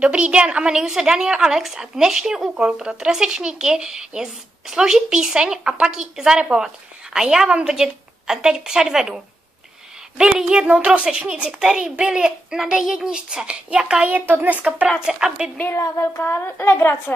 Dobrý den, a jmenuji se Daniel Alex a dnešní úkol pro trasečníky je složit píseň a pak ji zarepovat. A já vám to dě- teď předvedu. Byli jednou trosečníci, kteří byli na D1. Jaká je to dneska práce, aby byla velká legrace?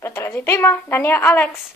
Pro televizi Prima, Daniel Alex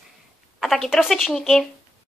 a taky trosečníky.